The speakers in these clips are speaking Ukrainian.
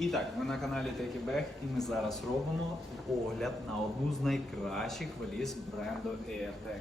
І так, ми на каналі TakeBag і ми зараз робимо огляд на одну з найкращих валіз бренду AirTex.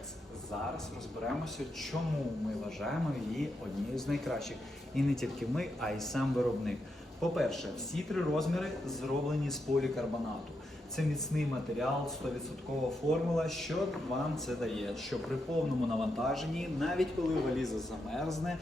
Зараз розберемося, чому ми вважаємо її однією з найкращих. І не тільки ми, а й сам виробник. По-перше, всі три розміри зроблені з полікарбонату. Це міцний матеріал, 100% формула. Що вам це дає? Що при повному навантаженні, навіть коли валіза замерзне,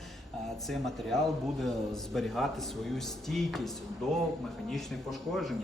цей матеріал буде зберігати свою стійкість до механічних пошкоджень.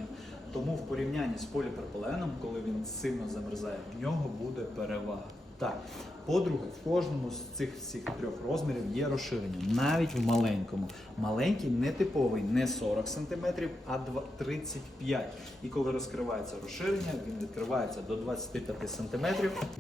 Тому в порівнянні з поліпропиленом, коли він сильно замерзає, в нього буде перевага. Так, по-друге, в кожному з цих всіх трьох розмірів є розширення, навіть в маленькому. Маленький не типовий, не 40 см, а два- 35 І коли розкривається розширення, він відкривається до 25 см.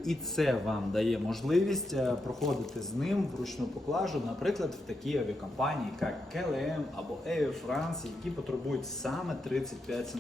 І це вам дає можливість е, проходити з ним вручну поклажу, наприклад, в такі авіакомпанії, як KLM або Air France, які потребують саме 35 см.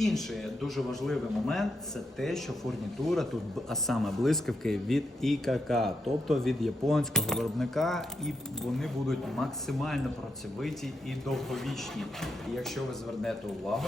Інший дуже важливий момент це те, що фурнітура тут, а саме блискавки від ІКК, тобто від японського виробника, і вони будуть максимально працьовиті і довговічні. І якщо ви звернете увагу,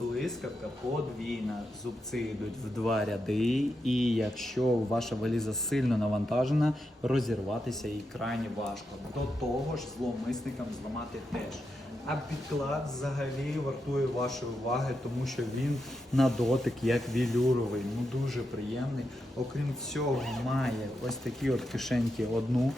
блискавка подвійна, зубці йдуть в два ряди, і якщо ваша валіза сильно навантажена, розірватися їй крайні важко. До того ж, зловмисникам зламати теж. А підклад взагалі вартує вашої уваги, тому що він на дотик як вілюровий, ну дуже приємний. Окрім цього, має ось такі от кишеньки одну.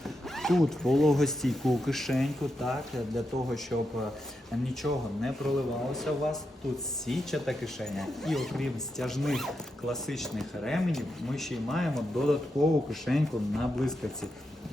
Тут вологостійку кишеньку, так, для того, щоб е, нічого не проливалося у вас. Тут січата кишеня. І окрім стяжних класичних ременів, ми ще й маємо додаткову кишеньку на блискавці.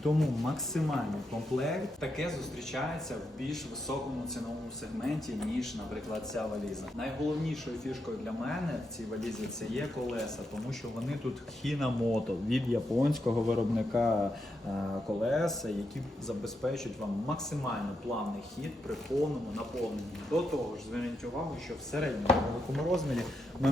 Тому максимальний комплект таке зустрічається в більш високому ціновому сегменті, ніж, наприклад, ця валіза. Найголовнішою фішкою для мене в цій валізі це є колеса, тому що вони тут Хінамото від японського виробника е, колеса, які забезпечують вам максимально плавний хід при повному наповненні. До того ж, зверніть увагу, що в середньому великому розмірі ми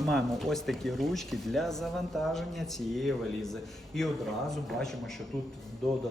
маємо ось такі ручки для завантаження цієї валізи. І одразу бачимо, що тут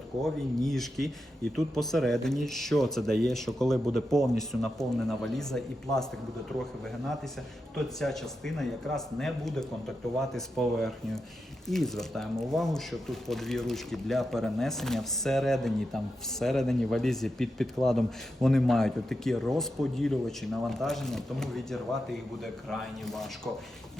додаткові ніжки, і тут посередині, що це дає, що коли буде повністю наповнена валіза і пластик буде трохи вигинатися, то ця частина якраз не буде контактувати з поверхнею. І звертаємо увагу, що тут по дві ручки для перенесення всередині, там всередині валізі під підкладом вони мають отакі розподілювачі навантаження, тому відірвати їх буде крайні важко.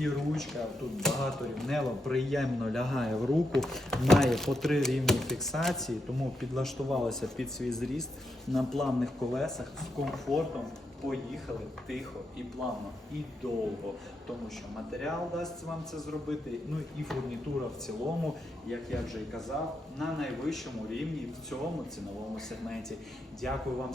І ручка тут багаторівнева, приємно лягає в руку, має по три рівні фіксації, тому підлаштувалася під свій зріст на плавних колесах з комфортом. Поїхали тихо і плавно, і довго, тому що матеріал дасть вам це зробити. Ну і фурнітура в цілому, як я вже і казав, на найвищому рівні в цьому ціновому сегменті. Дякую вам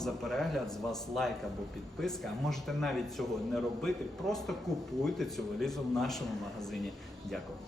за перегляд. З вас лайк або підписка. Можете навіть цього не робити. Просто купуйте цю валізу в нашому магазині. Дякую.